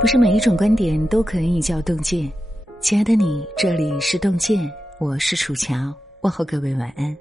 不是每一种观点都可以叫洞见。亲爱的你，这里是洞见，我是楚乔，问候各位晚安。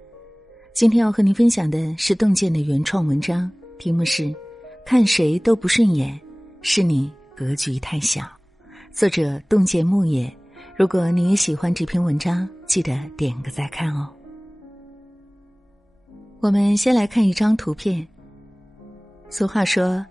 今天要和您分享的是洞见的原创文章，题目是“看谁都不顺眼，是你格局太小”。作者洞见木野。如果你也喜欢这篇文章，记得点个再看哦。我们先来看一张图片。俗话说：“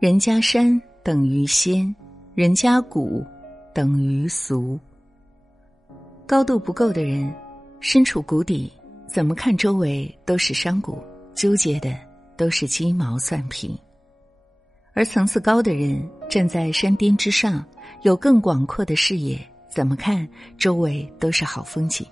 人家山等于仙。”人家谷等于俗，高度不够的人，身处谷底，怎么看周围都是山谷，纠结的都是鸡毛蒜皮；而层次高的人，站在山巅之上，有更广阔的视野，怎么看周围都是好风景。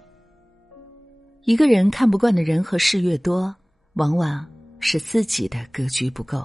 一个人看不惯的人和事越多，往往是自己的格局不够。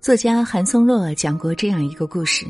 作家韩松洛讲过这样一个故事：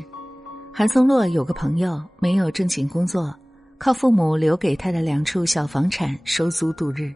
韩松洛有个朋友没有正经工作，靠父母留给他的两处小房产收租度日。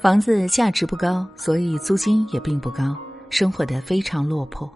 房子价值不高，所以租金也并不高，生活的非常落魄。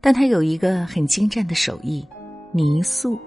但他有一个很精湛的手艺——泥塑。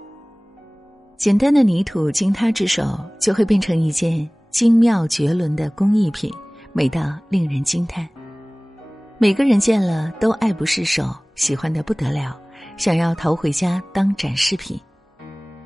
简单的泥土经他之手，就会变成一件精妙绝伦的工艺品，美到令人惊叹。每个人见了都爱不释手，喜欢的不得了，想要淘回家当展示品。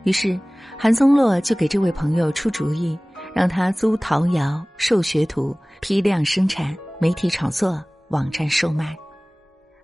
于是，韩松洛就给这位朋友出主意，让他租陶窑、授学徒、批量生产、媒体炒作、网站售卖。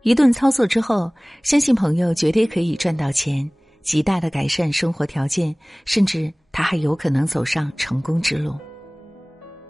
一顿操作之后，相信朋友绝对可以赚到钱，极大的改善生活条件，甚至他还有可能走上成功之路。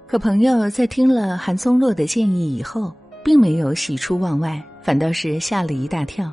可朋友在听了韩松洛的建议以后，并没有喜出望外，反倒是吓了一大跳。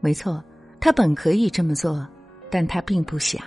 没错，他本可以这么做，但他并不想，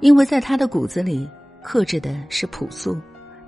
因为在他的骨子里克制的是朴素，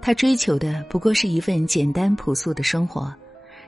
他追求的不过是一份简单朴素的生活。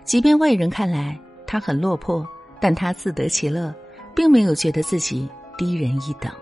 即便外人看来他很落魄，但他自得其乐，并没有觉得自己低人一等。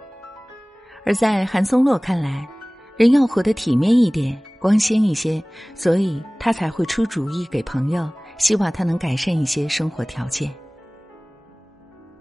而在韩松洛看来，人要活得体面一点。光鲜一些，所以他才会出主意给朋友，希望他能改善一些生活条件。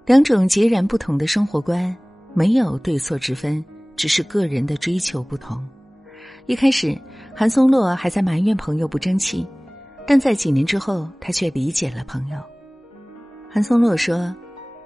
两种截然不同的生活观，没有对错之分，只是个人的追求不同。一开始，韩松洛还在埋怨朋友不争气，但在几年之后，他却理解了朋友。韩松洛说：“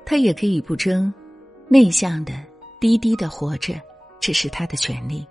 他也可以不争，内向的、低低的活着，这是他的权利。”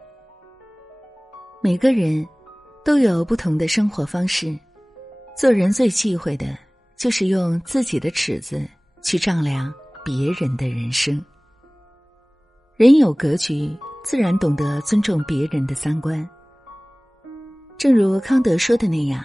每个人都有不同的生活方式，做人最忌讳的就是用自己的尺子去丈量别人的人生。人有格局，自然懂得尊重别人的三观。正如康德说的那样：“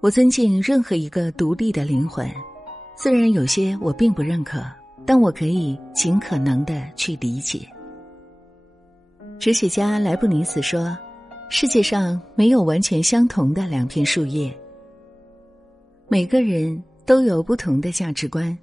我尊敬任何一个独立的灵魂，虽然有些我并不认可，但我可以尽可能的去理解。”哲学家莱布尼茨说。世界上没有完全相同的两片树叶。每个人都有不同的价值观，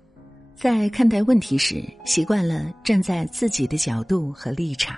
在看待问题时，习惯了站在自己的角度和立场，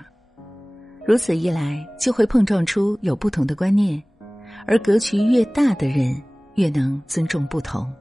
如此一来，就会碰撞出有不同的观念。而格局越大的人，越能尊重不同。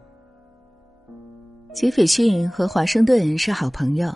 杰斐逊和华盛顿是好朋友，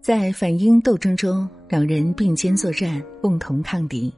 在反英斗争中，两人并肩作战，共同抗敌。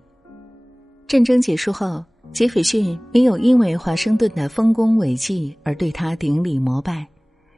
战争结束后，杰斐逊没有因为华盛顿的丰功伟绩而对他顶礼膜拜，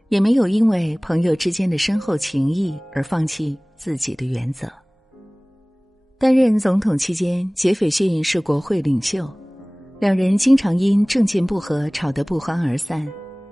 也没有因为朋友之间的深厚情谊而放弃自己的原则。担任总统期间，杰斐逊是国会领袖，两人经常因政见不合吵得不欢而散。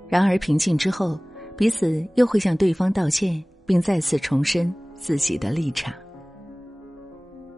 然而平静之后，彼此又会向对方道歉，并再次重申自己的立场。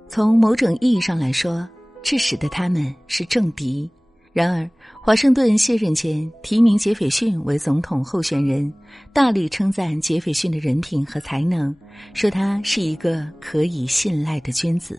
从某种意义上来说。这使得他们是政敌。然而，华盛顿卸任前提名杰斐逊为总统候选人，大力称赞杰斐逊的人品和才能，说他是一个可以信赖的君子。《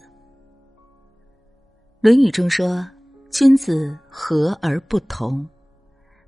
论语》中说：“君子和而不同。”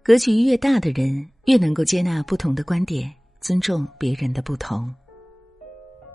格局越大的人，越能够接纳不同的观点，尊重别人的不同，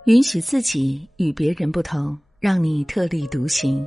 允许自己与别人不同，让你特立独行。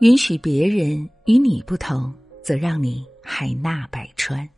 允许别人与你不同，则让你海纳百川。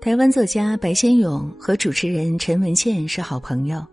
台湾作家白先勇和主持人陈文茜是好朋友。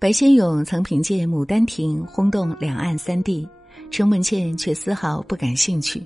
白先勇曾凭借《牡丹亭》轰动两岸三地，陈文茜却丝毫不感兴趣。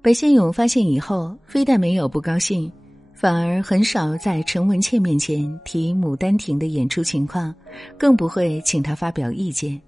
白先勇发现以后，非但没有不高兴，反而很少在陈文茜面前提《牡丹亭》的演出情况，更不会请他发表意见。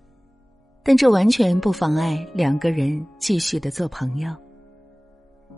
但这完全不妨碍两个人继续的做朋友。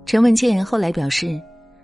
陈文健后来表示。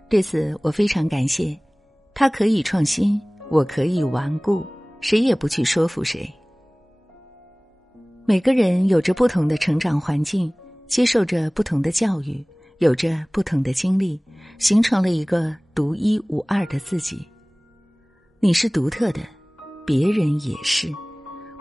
对此，我非常感谢。他可以创新，我可以顽固，谁也不去说服谁。每个人有着不同的成长环境，接受着不同的教育，有着不同的经历，形成了一个独一无二的自己。你是独特的，别人也是。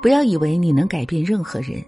不要以为你能改变任何人。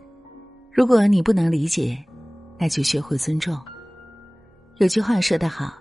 如果你不能理解，那就学会尊重。有句话说得好。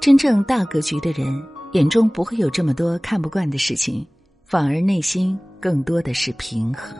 真正大格局的人，眼中不会有这么多看不惯的事情，反而内心更多的是平和。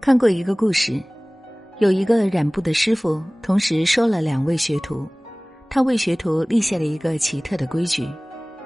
看过一个故事，有一个染布的师傅，同时收了两位学徒。他为学徒立下了一个奇特的规矩：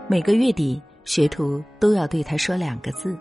每个月底，学徒都要对他说两个字。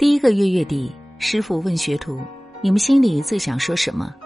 第一个月月底，师傅问学徒：“你们心里最想说什么？”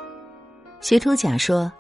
学徒甲说：“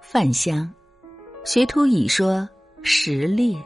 饭香。”学徒乙说：“实烈。”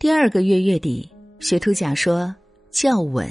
第二个月月底，学徒甲说：“较稳。”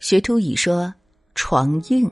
学徒乙说：“床硬。”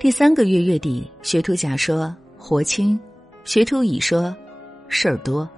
第三个月月底，学徒甲说：“活轻。”学徒乙说：“事儿多。”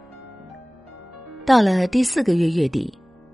到了第四个月月底，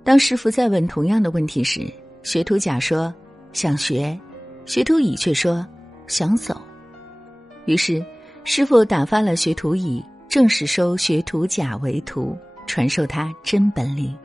当师傅再问同样的问题时，学徒甲说：“想学。”学徒乙却说：“想走。”于是。师傅打发了学徒乙，正式收学徒甲为徒，传授他真本领。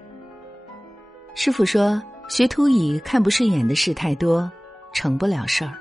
师傅说：“学徒乙看不顺眼的事太多，成不了事儿。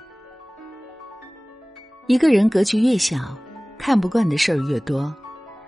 一个人格局越小，看不惯的事儿越多，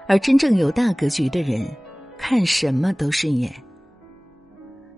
而真正有大格局的人，看什么都顺眼。”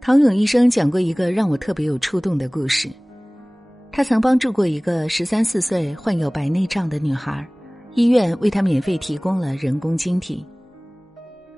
陶勇医生讲过一个让我特别有触动的故事，他曾帮助过一个十三四岁患有白内障的女孩。医院为他免费提供了人工晶体。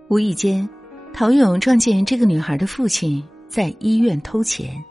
无意间，陶勇撞见这个女孩的父亲在医院偷钱。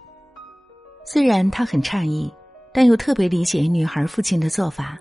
虽然他很诧异，但又特别理解女孩父亲的做法。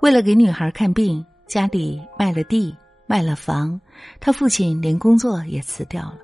为了给女孩看病，家里卖了地，卖了房，他父亲连工作也辞掉了。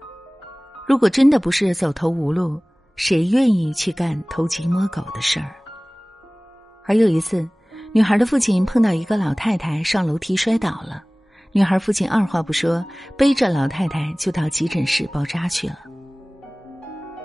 如果真的不是走投无路，谁愿意去干偷鸡摸狗的事儿？而有一次。女孩的父亲碰到一个老太太上楼梯摔倒了，女孩父亲二话不说，背着老太太就到急诊室包扎去了。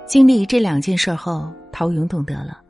经历这两件事后，陶勇懂得了，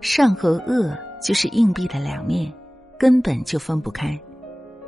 善和恶就是硬币的两面，根本就分不开。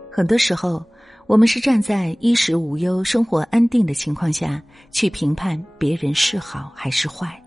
很多时候，我们是站在衣食无忧、生活安定的情况下去评判别人是好还是坏，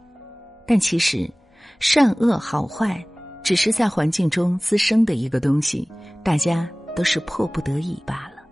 但其实，善恶好坏。只是在环境中滋生的一个东西，大家都是迫不得已罢了。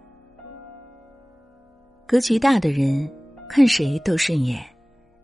格局大的人看谁都顺眼，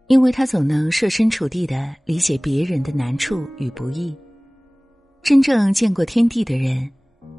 因为他总能设身处地的理解别人的难处与不易。真正见过天地的人，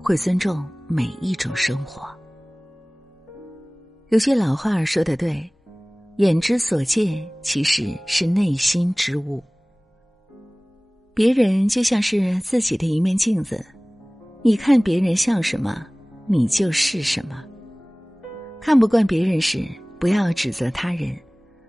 会尊重每一种生活。有些老话儿说的对，眼之所见其实是内心之物。别人就像是自己的一面镜子，你看别人像什么，你就是什么。看不惯别人时，不要指责他人，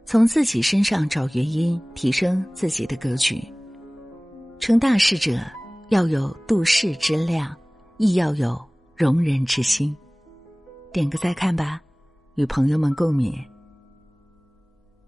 从自己身上找原因，提升自己的格局。成大事者要有度世之量，亦要有容人之心。点个再看吧，与朋友们共勉。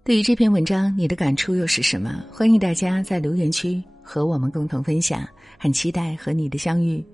对于这篇文章，你的感触又是什么？欢迎大家在留言区。和我们共同分享，很期待和你的相遇，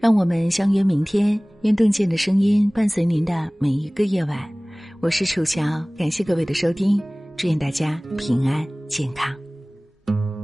让我们相约明天。愿洞见的声音伴随您的每一个夜晚。我是楚乔，感谢各位的收听，祝愿大家平安健康。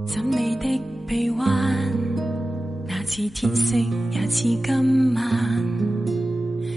怎你的臂弯，那似天色，也似今晚。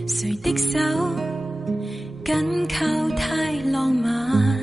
谁的手紧靠太浪漫，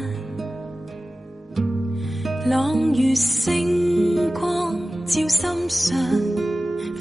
朗月星光照心上，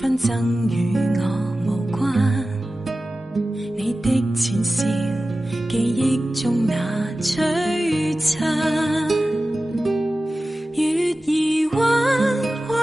纷争与我无关。你的浅笑，记忆中那璀璨。月儿弯弯，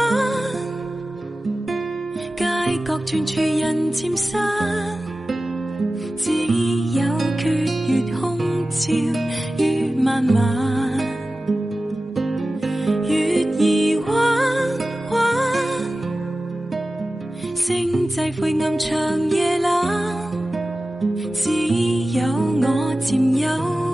街角串串人渐散。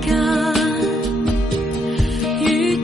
月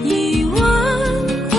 儿弯弯，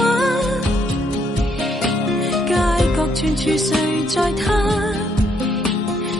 街角串串谁在他？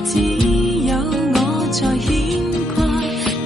只有我在牵挂，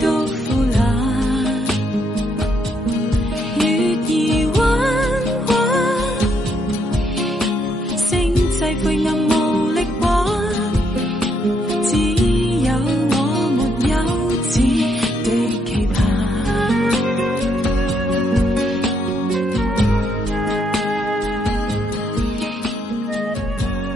都苦懒。月儿弯弯，星际暗。